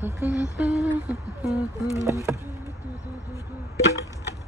The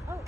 oh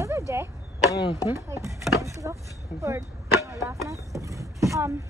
other day, Mm-hmm. like months ago, or uh, last night, um,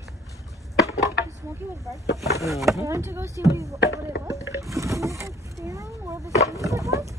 Smokey was right. I Mm-hmm. went to go see what, he, what it was. And it was like staring where the sunset was.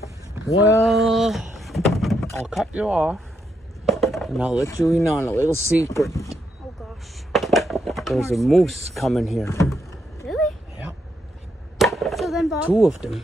Well, I'll cut you off and I'll let you in on a little secret. Oh gosh. There's a moose coming here. Really? Yeah. So then Bob, Two of them.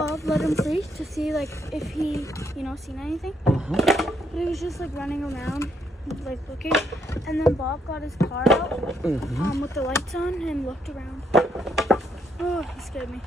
Bob let him free to see like if he, you know, seen anything. Uh-huh. But he was just like running around, like looking. And then Bob got his car out, Mm-hmm. um, with the lights on and looked around. Oh, he scared me.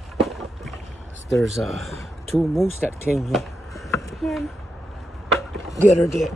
There's uh, two moose that came here. And Get her dead.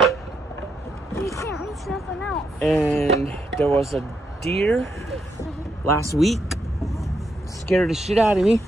you can't reach nothing else. And there was a deer last week. Scared the shit out of me.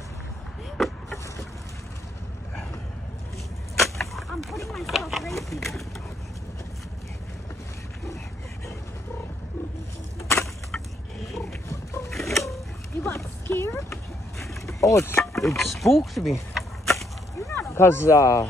Putting myself racing. You got scared? Oh, it, it spooked me. You're not a Because uh,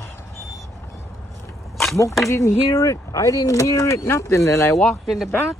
Smokey didn't hear it. I didn't hear it. Nothing. And I walked in the back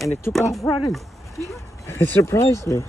and it took off running. It surprised me.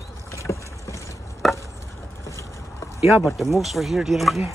Yeah, but the moose were here the other day.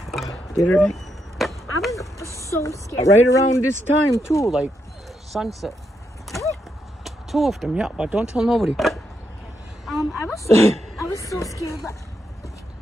The other day. So scared. Right around this time, too, like sunset. Two of them, yeah, but don't tell nobody. Um, I was so, I was so scared but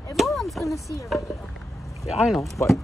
everyone's gonna see your video. Yeah, I know, but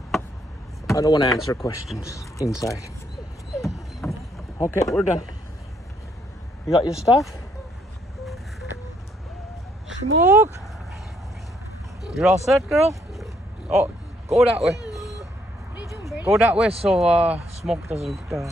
I don't want to answer questions inside. Okay, we're done. You got your stuff? Smoke? You're all set, girl? Oh, go that way. What are you doing, Brady? Go that way so uh, Smoke doesn't uh,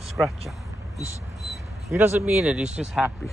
scratch you. He's, he doesn't mean it, he's just happy.